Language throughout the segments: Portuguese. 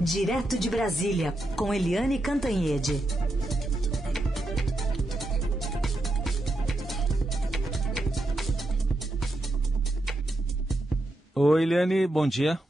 Direto de Brasília, com Eliane Cantanhede. Oi, Eliane, bom dia.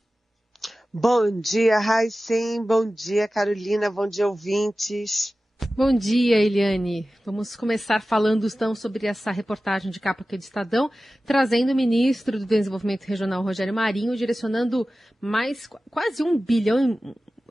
Bom dia, Raicem. Bom dia, Carolina. Bom dia, ouvintes. Bom dia, Eliane. Vamos começar falando então sobre essa reportagem de capa aqui do Estadão, trazendo o ministro do Desenvolvimento Regional, Rogério Marinho, direcionando mais quase um bilhão,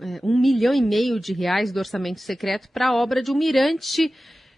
é, um milhão e meio de reais do orçamento secreto para a obra de um mirante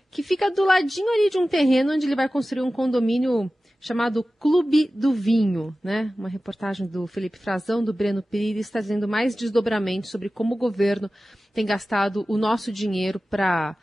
que fica do ladinho ali de um terreno onde ele vai construir um condomínio chamado Clube do Vinho, né? Uma reportagem do Felipe Frazão, do Breno Pires, trazendo mais desdobramentos sobre como o governo tem gastado o nosso dinheiro para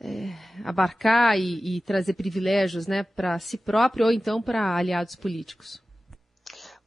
é, abarcar e, e, trazer privilégios, né, para si próprio ou então para aliados políticos.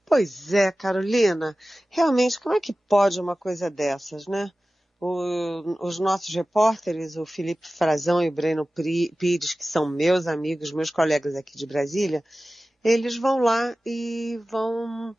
Pois é, Carolina. Realmente, como é que pode uma coisa dessas, né? O, os nossos repórteres, o Felipe Frazão e o Breno Pires, que são meus amigos, meus colegas aqui de Brasília, eles vão lá e vão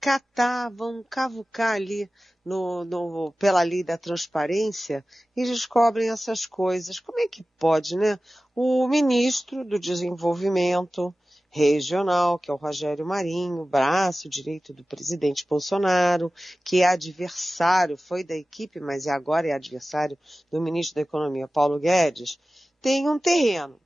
catar, vão cavucar ali no, no, pela lei da transparência e descobrem essas coisas. Como é que pode, né? O ministro do Desenvolvimento Regional, que é o Rogério Marinho, braço direito do presidente Bolsonaro, que é adversário, foi da equipe, mas agora é adversário do ministro da Economia, Paulo Guedes, tem um terreno.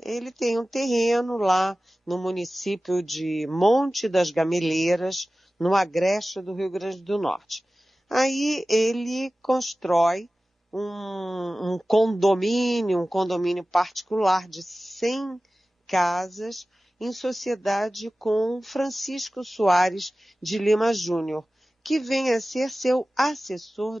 Ele tem um terreno lá no município de Monte das Gameleiras, no agreste do Rio Grande do Norte. Aí ele constrói um, um condomínio, um condomínio particular de 100 casas em sociedade com Francisco Soares de Lima Júnior, que vem a ser seu assessor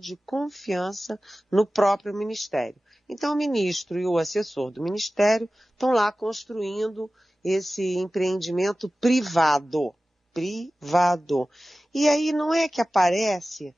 de confiança no próprio ministério. Então, o ministro e o assessor do ministério estão lá construindo esse empreendimento privado. Privado. E aí não é que aparece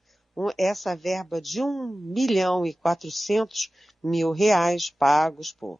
essa verba de 1 milhão e 400 mil reais pagos por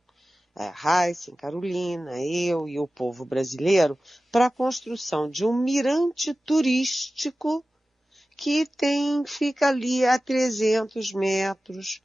é, Carolina, eu e o povo brasileiro para a construção de um mirante turístico que tem, fica ali a 300 metros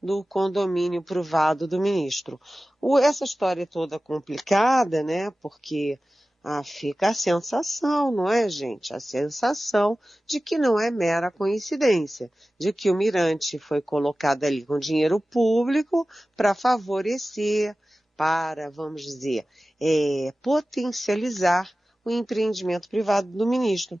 do condomínio privado do ministro. O, essa história toda complicada, né? Porque ah, fica a sensação, não é, gente? A sensação de que não é mera coincidência, de que o mirante foi colocado ali com dinheiro público para favorecer, para, vamos dizer, é, potencializar o empreendimento privado do ministro.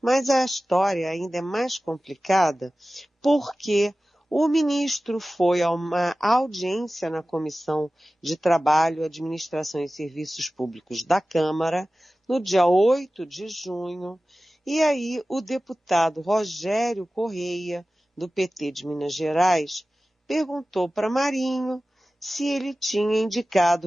Mas a história ainda é mais complicada porque o ministro foi a uma audiência na Comissão de Trabalho, Administração e Serviços Públicos da Câmara, no dia 8 de junho, e aí o deputado Rogério Correia, do PT de Minas Gerais, perguntou para Marinho se ele tinha indicado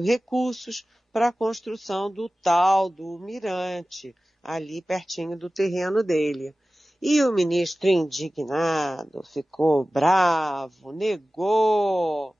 recursos para a construção do tal do mirante, ali pertinho do terreno dele. E o ministro indignado, ficou bravo, negou.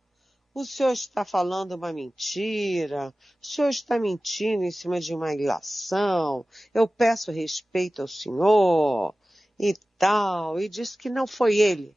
O senhor está falando uma mentira, o senhor está mentindo em cima de uma ilação, eu peço respeito ao senhor e tal, e disse que não foi ele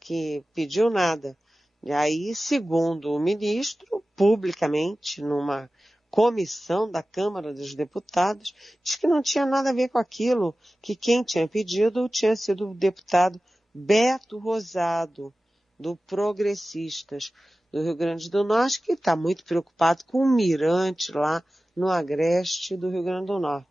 que pediu nada. E aí, segundo o ministro, publicamente, numa comissão da Câmara dos Deputados, diz que não tinha nada a ver com aquilo, que quem tinha pedido tinha sido o deputado Beto Rosado, do Progressistas do Rio Grande do Norte, que está muito preocupado com o mirante lá no agreste do Rio Grande do Norte.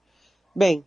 Bem,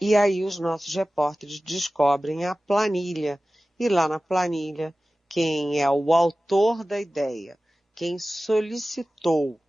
e aí os nossos repórteres descobrem a planilha, e lá na planilha, quem é o autor da ideia, quem solicitou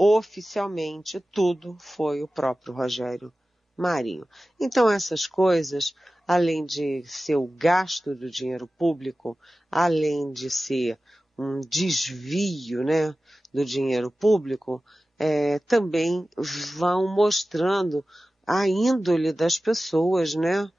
oficialmente tudo foi o próprio Rogério Marinho. Então essas coisas, além de ser o gasto do dinheiro público, além de ser um desvio, né, do dinheiro público, é, também vão mostrando a índole das pessoas, né?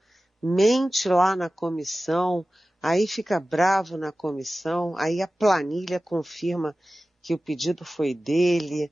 Mente lá na comissão, aí fica bravo na comissão, aí a planilha confirma que o pedido foi dele,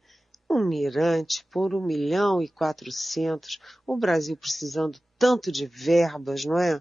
um mirante por um milhão e quatrocentos, o Brasil precisando tanto de verbas, não é?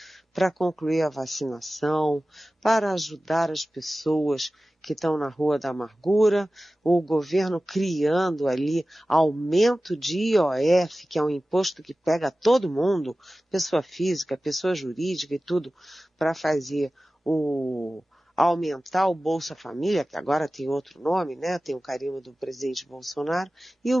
para concluir a vacinação, para ajudar as pessoas que estão na Rua da Amargura, o governo criando ali aumento de IOF, que é um imposto que pega todo mundo, pessoa física, pessoa jurídica e tudo, para fazer o aumentar o Bolsa Família, que agora tem outro nome, né? Tem o carimbo do presidente Bolsonaro, e o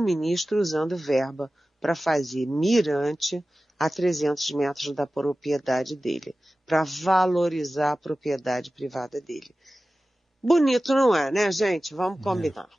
ministro usando verba para fazer mirante a 300 metros da propriedade dele, para valorizar a propriedade privada dele. Bonito não é, né, gente? Vamos combinar. É.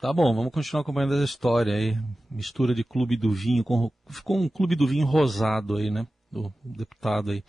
Tá bom, vamos continuar acompanhando essa história aí. Mistura de clube do vinho com. Ficou um clube do vinho rosado aí, né? Do deputado aí.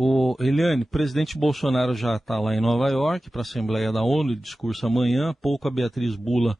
O Eliane, presidente Bolsonaro já está lá em Nova York para a Assembleia da ONU, discurso amanhã. Pouco a Beatriz Bula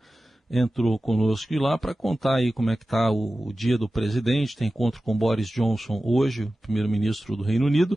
entrou conosco lá para contar aí como é que está o, o, dia do presidente. Tem encontro com Boris Johnson hoje, primeiro-ministro do Reino Unido.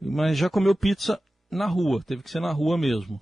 Mas já comeu pizza na rua, teve que ser na rua mesmo.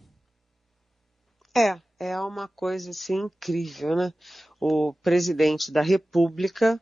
É, é uma coisa assim incrível, né? O presidente da República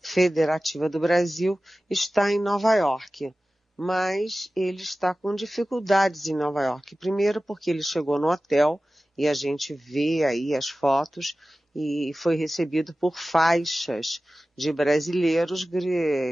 Federativa do Brasil está em Nova York mas ele está com dificuldades em Nova York. Primeiro porque ele chegou no hotel e a gente vê aí as fotos e foi recebido por faixas de brasileiros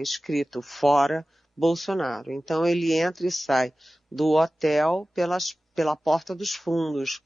escrito fora Bolsonaro. Então ele entra e sai do hotel pelas, pela porta dos fundos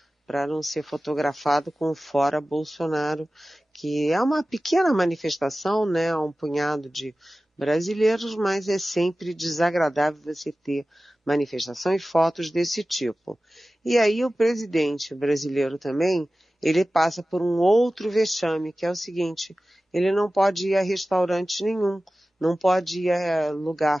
para não ser fotografado com fora Bolsonaro, que é uma pequena manifestação, né, um punhado de brasileiros, mas é sempre desagradável você ter manifestação e fotos desse tipo. E aí o presidente brasileiro também, ele passa por um outro vexame, que é o seguinte, ele não pode ir a restaurante nenhum, não pode ir a lugar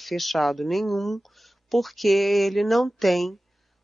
fechado nenhum, porque ele não tem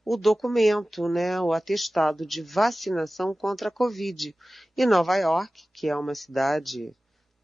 o documento, né, o atestado de vacinação contra a Covid. E Nova York, que é uma cidade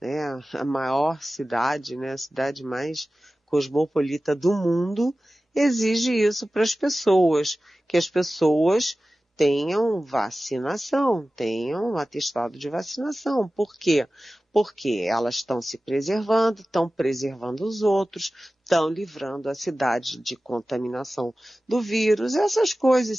né, a maior cidade, né, a cidade mais cosmopolita do mundo, exige isso para as pessoas, que as pessoas tenham vacinação, tenham atestado de vacinação. Por quê? Porque elas estão se preservando, estão preservando os outros, estão livrando a cidade de contaminação do vírus, essas coisas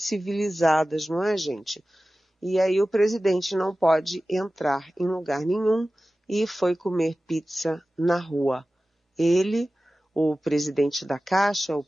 civilizadas, não é, gente? E aí o presidente não pode entrar em lugar nenhum e foi comer pizza na rua. Ele, o presidente da Caixa, o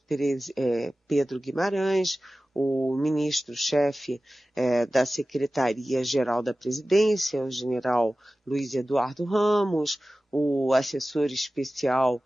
é, Pedro Guimarães, o ministro-chefe é, da Secretaria-Geral da Presidência, o general Luiz Eduardo Ramos, o assessor especial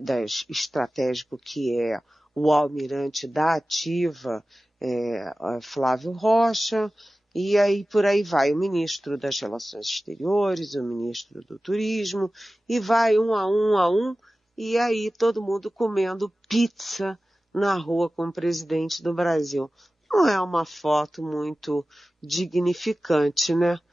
das, estratégico que é o almirante da Ativa, é, Flávio Rocha, e aí por aí vai o ministro das Relações Exteriores, o ministro do Turismo, e vai um a um a um, e aí todo mundo comendo pizza na rua com o presidente do Brasil. Não é uma foto muito dignificante, né?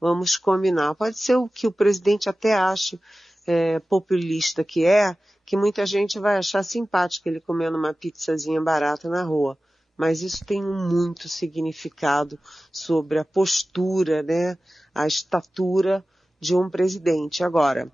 Vamos combinar. Pode ser o que o presidente até ache é, populista que é, que muita gente vai achar simpático ele comendo uma pizzazinha barata na rua mas isso tem muito significado sobre a postura, né, a estatura de um presidente. Agora,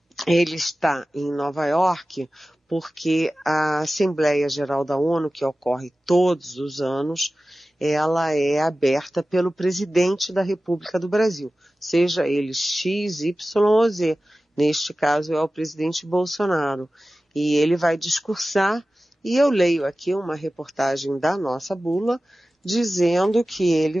ele está em Nova York porque a Assembleia Geral da ONU, que ocorre todos os anos, ela é aberta pelo presidente da República do Brasil, seja ele X, Y ou Z. Neste caso é o presidente Bolsonaro. E ele vai discursar e eu leio aqui uma reportagem da nossa bula dizendo que ele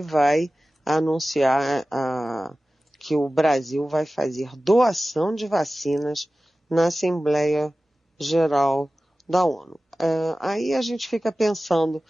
vai anunciar a, que o Brasil vai fazer doação de vacinas na Assembleia Geral da ONU. Uh, aí a gente fica pensando,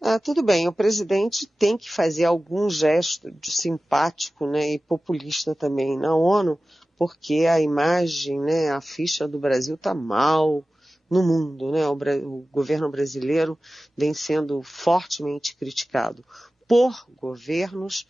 ah, tudo bem, o presidente tem que fazer algum gesto de simpático né, e populista também na ONU, porque a imagem, né, a ficha do Brasil está mal, no mundo. Né? O, o governo brasileiro vem sendo fortemente criticado por governos,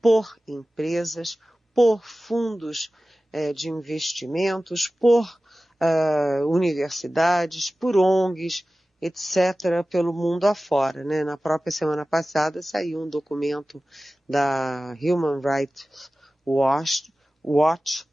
por empresas, por fundos eh, de investimentos, por uh, universidades, por ONGs, etc., pelo mundo afora. Né? Na própria semana passada saiu um documento da Human Rights Watch, Watch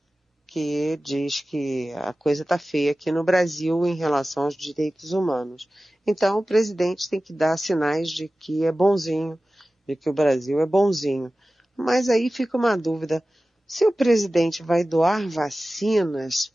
porque diz que a coisa está feia aqui no Brasil em relação aos direitos humanos. Então, o presidente tem que dar sinais de que é bonzinho, de que o Brasil é bonzinho. Mas aí fica uma dúvida: se o presidente vai doar vacinas,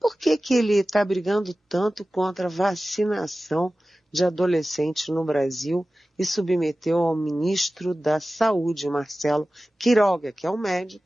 por que, que ele está brigando tanto contra a vacinação de adolescentes no Brasil e submeteu ao ministro da Saúde, Marcelo Quiroga, que é um médico,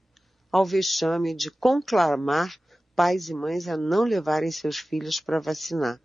ao vexame de conclamar pais e mães a não levarem seus filhos para vacinar?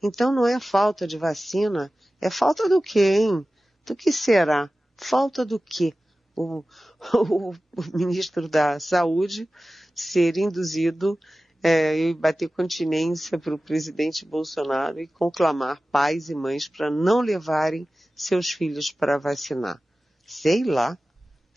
Então não é falta de vacina, é falta do quê, hein? Do que será? Falta do quê? O, o, o ministro da Saúde ser induzido é, e bater continência para o presidente Bolsonaro e conclamar pais e mães para não levarem seus filhos para vacinar. Sei lá,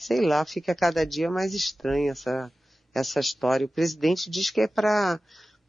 sei lá, fica cada dia mais estranha essa, essa história. O presidente diz que é para.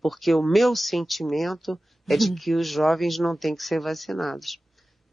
Porque o meu sentimento é de que os jovens não têm que ser vacinados.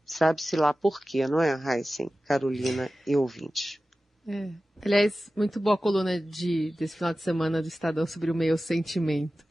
Sabe-se lá por quê, não é, Heisen, Carolina e ouvintes? É. Aliás, muito boa a coluna de, desse final de semana do Estadão sobre o meu sentimento.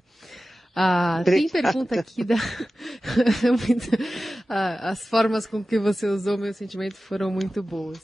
Ah, tem pergunta aqui da. ah, as formas com que você usou meu sentimento foram muito boas.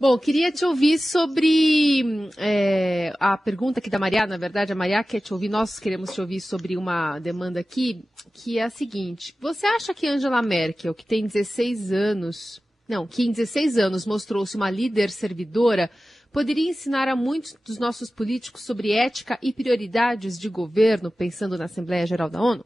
Bom, queria te ouvir sobre é, a pergunta aqui da Maria, na verdade, a Maria quer te ouvir, nós queremos te ouvir sobre uma demanda aqui, que é a seguinte. Você acha que Angela Merkel, que tem 16 anos, não, que em 16 anos mostrou-se uma líder servidora, poderia ensinar a muitos dos nossos políticos sobre ética e prioridades de governo, pensando na Assembleia Geral da ONU?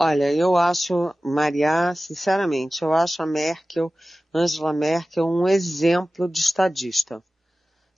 Olha, eu acho, Maria, sinceramente, eu acho a Merkel, Angela Merkel, um exemplo de estadista.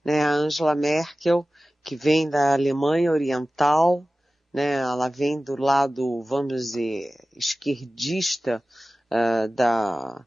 Né? A Angela Merkel, que vem da Alemanha Oriental, né? ela vem do lado, vamos dizer, esquerdista uh, da,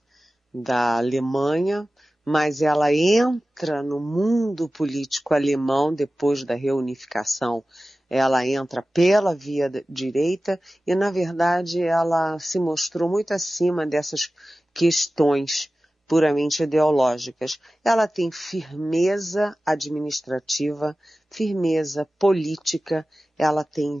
da Alemanha, mas ela entra no mundo político alemão depois da reunificação. Ela entra pela via direita e, na verdade, ela se mostrou muito acima dessas questões puramente ideológicas. Ela tem firmeza administrativa, firmeza política, ela tem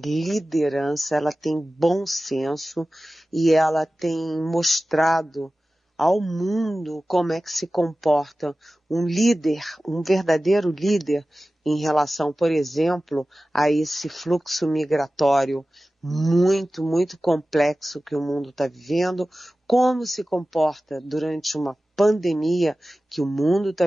liderança, ela tem bom senso e ela tem mostrado ao mundo como é que se comporta um líder, um verdadeiro líder em relação, por exemplo, a esse fluxo migratório muito, muito complexo que o mundo está vivendo, como se comporta durante uma pandemia que o mundo está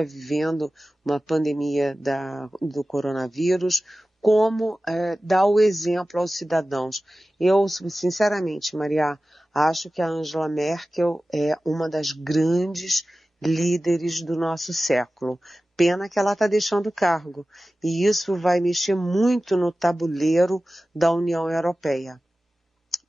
vivendo, uma pandemia da, do coronavírus, como é, dar o exemplo aos cidadãos. Eu, sinceramente, Maria, acho que a Angela Merkel é uma das grandes líderes do nosso século. Pena que ela está deixando o cargo. E isso vai mexer muito no tabuleiro da União Europeia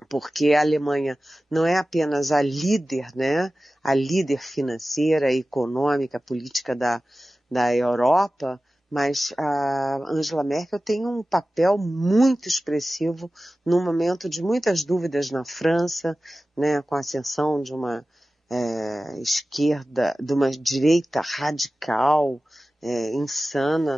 porque a Alemanha não é apenas a líder, né, a líder financeira, econômica, política da, da Europa, mas a Angela Merkel tem um papel muito expressivo num momento de muitas dúvidas na França, né, com a ascensão de uma é, esquerda, de uma direita radical, é, insana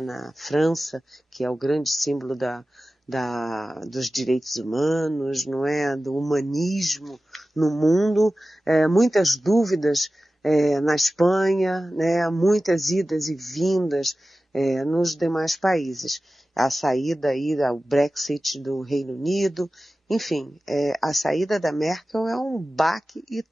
na França, que é o grande símbolo da, da, dos direitos humanos, não é, do humanismo no mundo, é, muitas dúvidas é, na Espanha, né, muitas idas e vindas é, nos demais países. A saída aí do Brexit do Reino Unido, enfim, é, a saída da Merkel é um baque e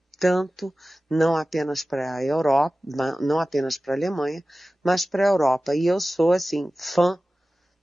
tanto, não apenas para a Europa, não apenas para a Alemanha, mas para a Europa. E eu sou, assim, fã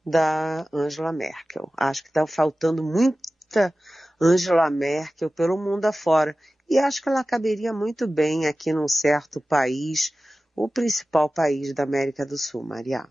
da Angela Merkel. Acho que está faltando muita Angela Merkel pelo mundo afora. E acho que ela caberia muito bem aqui num certo país, o principal país da América do Sul, Maria.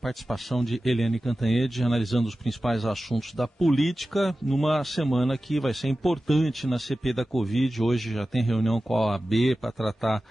Participação de Eliane Cantanhede analisando os principais assuntos da política numa semana que vai ser importante na CP da Covid. Hoje já tem reunião com a OAB para tratar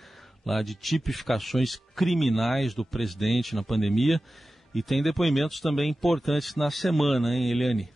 lá de tipificações criminais do presidente na pandemia. E tem depoimentos também importantes na semana, hein, Eliane?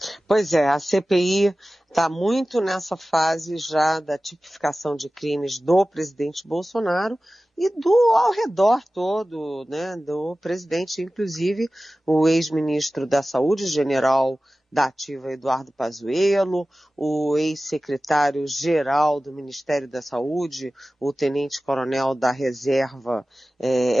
Pois é, a CPI está muito nessa fase já da tipificação de crimes do presidente Bolsonaro e do ao redor todo, né, do presidente, inclusive o ex-ministro da Saúde, general da ativa Eduardo Pazuello, o ex-secretário-geral do Ministério da Saúde, o tenente-coronel da reserva é,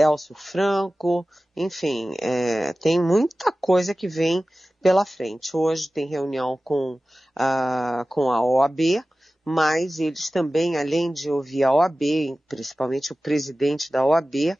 Elcio Franco, enfim, é, tem muita coisa que vem pela frente. Hoje tem reunião com a, com a OAB, mas eles também, além de ouvir a OAB, principalmente o presidente da OAB,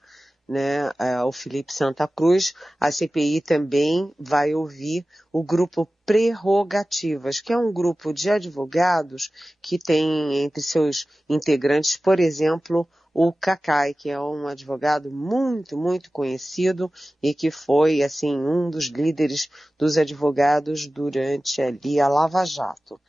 né, é, o Felipe Santa Cruz, a CPI também vai ouvir o grupo Prerrogativas, que é um grupo de advogados que tem entre seus integrantes, por exemplo, o Cacai, que é um advogado muito, muito conhecido e que foi, assim, um dos líderes dos advogados durante ali a Lava Jato,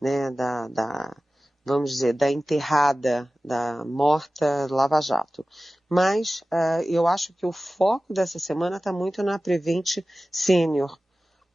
né, da, da vamos dizer, da enterrada, da morta Lava Jato. Mas uh, eu acho que o foco dessa semana está muito na Prevent Sênior,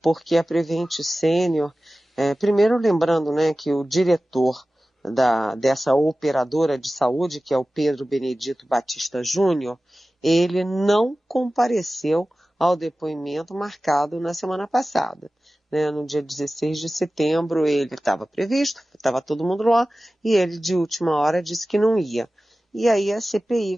porque a Prevent Sênior, é, primeiro lembrando né, que o diretor da, dessa operadora de saúde, que é o Pedro Benedito Batista Júnior, ele não compareceu ao depoimento marcado na semana passada. Né? No dia 16 de setembro ele estava previsto, estava todo mundo lá, e ele de última hora disse que não ia. E aí a CPI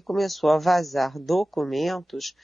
começou a vazar documentos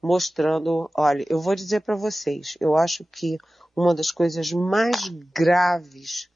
mostrando, olha, eu vou dizer para vocês, eu acho que uma das coisas mais graves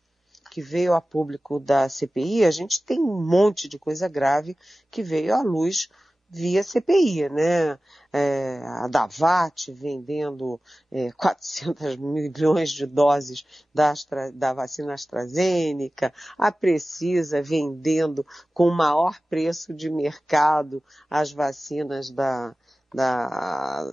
que veio a público da CPI, a gente tem um monte de coisa grave que veio à luz via CPI, né? É, a Davat vendendo é, 400 milhões de doses da, Astra, da vacina AstraZeneca, a Precisa vendendo com maior preço de mercado as vacinas da, da,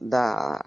da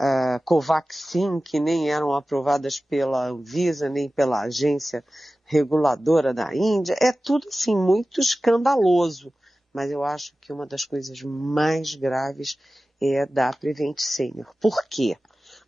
uh, Covaxin, que nem eram aprovadas pela Anvisa nem pela agência reguladora da Índia. É tudo assim muito escandaloso mas eu acho que uma das coisas mais graves é da Prevent Senior. Por quê?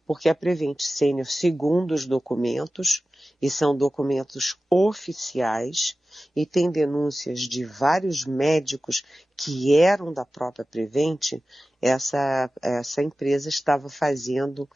Porque a Prevent Senior, segundo os documentos, e são documentos oficiais, e tem denúncias de vários médicos que eram da própria Prevent, essa, essa empresa estava fazendo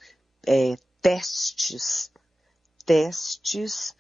é, testes, testes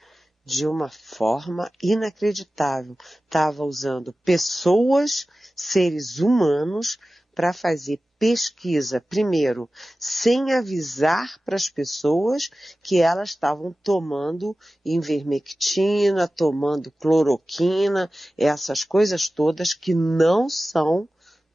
de uma forma inacreditável. Estava usando pessoas, seres humanos, para fazer pesquisa, primeiro, sem avisar para as pessoas que elas estavam tomando invermectina, tomando cloroquina, essas coisas todas que não são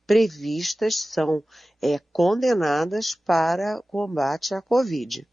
previstas, são é, condenadas para combate à Covid.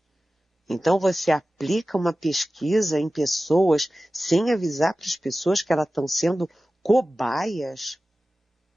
Então você aplica uma pesquisa em pessoas sem avisar para as pessoas que elas estão sendo cobaias.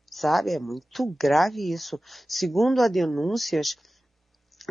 Sabe? É muito grave isso. Segundo as denúncias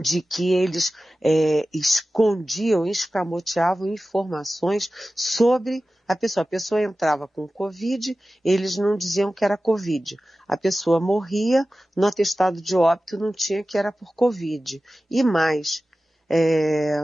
de que eles é, escondiam, escamoteavam informações sobre a pessoa. A pessoa entrava com Covid, eles não diziam que era Covid. A pessoa morria, no atestado de óbito não tinha que era por Covid. E mais, é,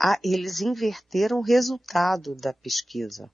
a, eles inverteram o resultado da pesquisa,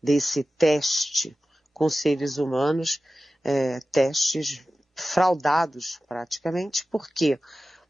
desse teste com seres humanos, é, testes fraudados praticamente. Por quê?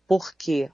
Porque,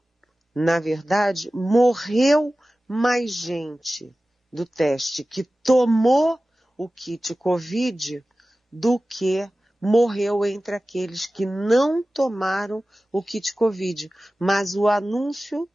na verdade, morreu mais gente do teste que tomou o kit Covid do que morreu entre aqueles que não tomaram o kit Covid. Mas o anúncio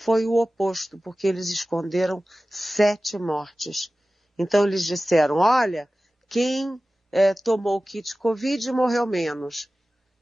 foi o oposto, porque eles esconderam sete mortes. Então eles disseram, olha, quem é, tomou o kit Covid morreu menos.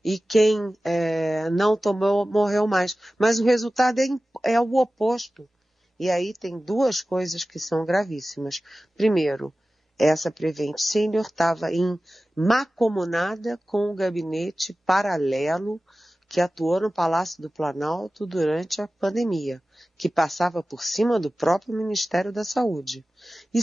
E quem é, não tomou morreu mais. Mas o resultado é, é o oposto. E aí tem duas coisas que são gravíssimas. Primeiro, essa Prevent Senior estava em macomunada com o gabinete paralelo que atuou no Palácio do Planalto durante a pandemia, que passava por cima do próprio Ministério da Saúde. E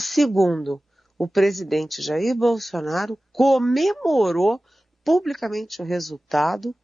segundo, o presidente Jair Bolsonaro comemorou publicamente o resultado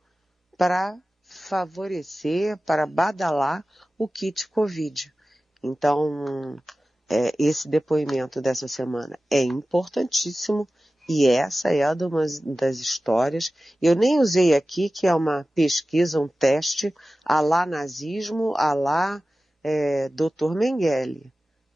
para favorecer, para badalar o kit Covid. Então, é, esse depoimento dessa semana é importantíssimo e essa é uma das histórias. Eu nem usei aqui que é uma pesquisa, um teste a lá nazismo, a lá é, Dr. Mengele,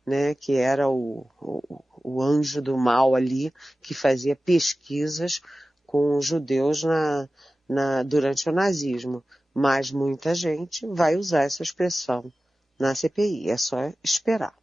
né, que era o, o, o anjo do mal ali, que fazia pesquisas com judeus na, na, durante o nazismo. Mas muita gente vai usar essa expressão na CPI. É só esperar.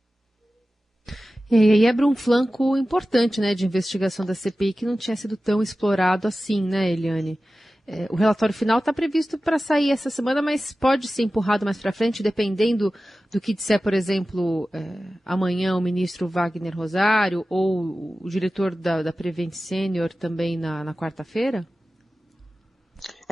E aí abre um flanco importante né, de investigação da CPI que não tinha sido tão explorado assim, né, Eliane? É, o relatório final está previsto para sair essa semana, mas pode ser empurrado mais para frente, dependendo do que disser, por exemplo, é, amanhã o ministro Wagner Rosário ou o diretor da, da Prevent Senior também na, na quarta-feira?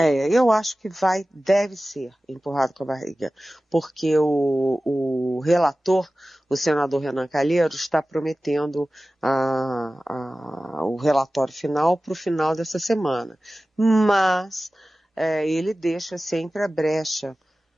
É, eu acho que vai, deve ser empurrado com a barriga, porque o, o relator, o senador Renan Calheiros, está prometendo a, a, o relatório final para o final dessa semana. Mas é, ele deixa sempre a brecha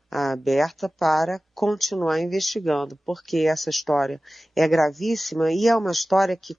aberta para continuar investigando, porque essa história é gravíssima e é uma história que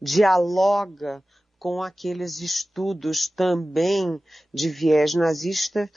dialoga com aqueles estudos também de viés nazista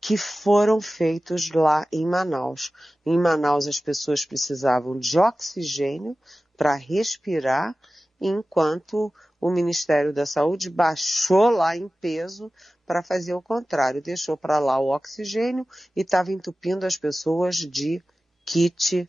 que foram feitos lá em Manaus. Em Manaus as pessoas precisavam de oxigênio para respirar, enquanto o Ministério da Saúde baixou lá em peso para fazer o contrário, deixou para lá o oxigênio e estava entupindo as pessoas de kit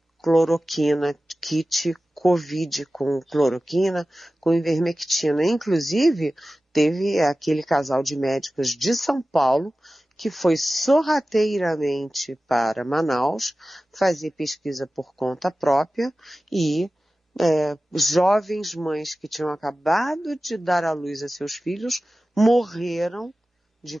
cloroquina, kit Covid com cloroquina, com ivermectina. Inclusive, teve aquele casal de médicos de São Paulo que foi sorrateiramente para Manaus fazer pesquisa por conta própria e é, jovens mães que tinham acabado de dar à luz a seus filhos morreram de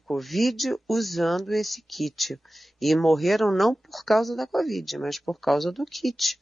Covid usando esse kit. E morreram não por causa da Covid, mas por causa do kit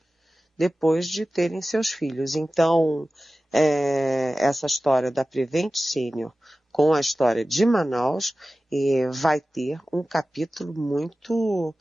depois de terem seus filhos. Então, é, essa história da Prevent Senior com a história de Manaus é, vai ter um capítulo muito,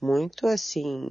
muito assim,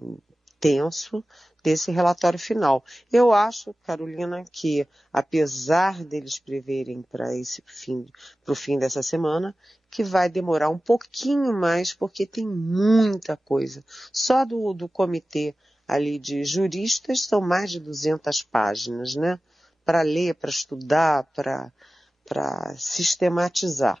tenso desse relatório final. Eu acho, Carolina, que apesar deles preverem para esse fim, para o fim dessa semana, que vai demorar um pouquinho mais, porque tem muita coisa. Só do, do comitê ali de juristas, são mais de 200 páginas, né? Para ler, para estudar, para sistematizar.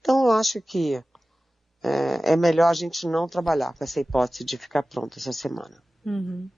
Então, eu acho que é, é, melhor a gente não trabalhar com essa hipótese de ficar pronto essa semana. Uhum.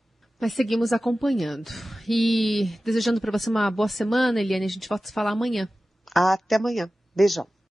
Mas seguimos acompanhando. E desejando para você uma boa semana, Eliane. A gente volta a se falar amanhã. Até amanhã. Beijão.